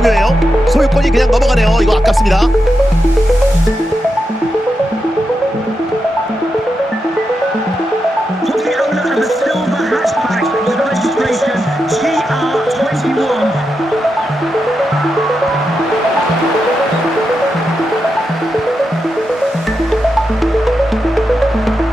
중요해요. 소유권이 그냥 넘어가네요. 이거 아깝습니다. Put the owner of the silver hatchback with registration TR21.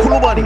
콜로마니.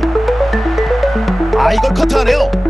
아 이걸 커트하네요.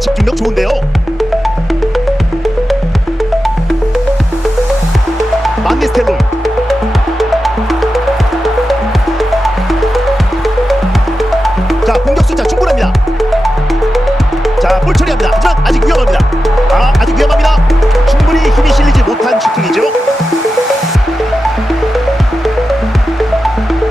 집중력 좋은데요.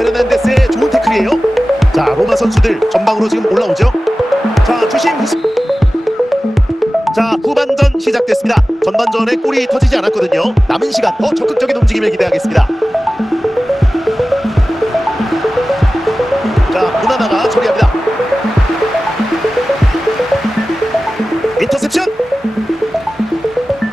브루노 페르난데스의 좋은 태클이에요. 자 로마 선수들 전방으로 지금 올라오죠. 자 주심. 자 후반전 시작됐습니다. 전반전에 골이 터지지 않았거든요. 남은 시간 더 적극적인 움직임을 기대하겠습니다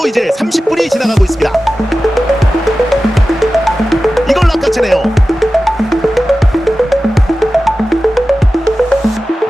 후반전도 이제 30분이 지나가고 있습니다. 이걸 낚아채네요.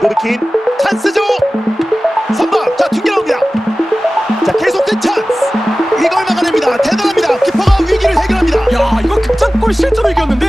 로비킨 찬스죠. 선방 자 튕겨나옵니다. 자 계속된 찬스. 이걸 막아냅니다. 대단합니다. 키퍼가 위기를 해결합니다. 야 이거 극장골 실점을 이겼는데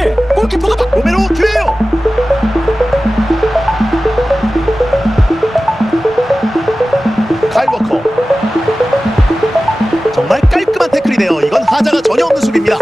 전혀 없는 수비입니다.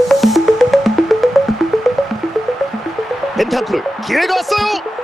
벤탄쿠르 기회가 왔어요.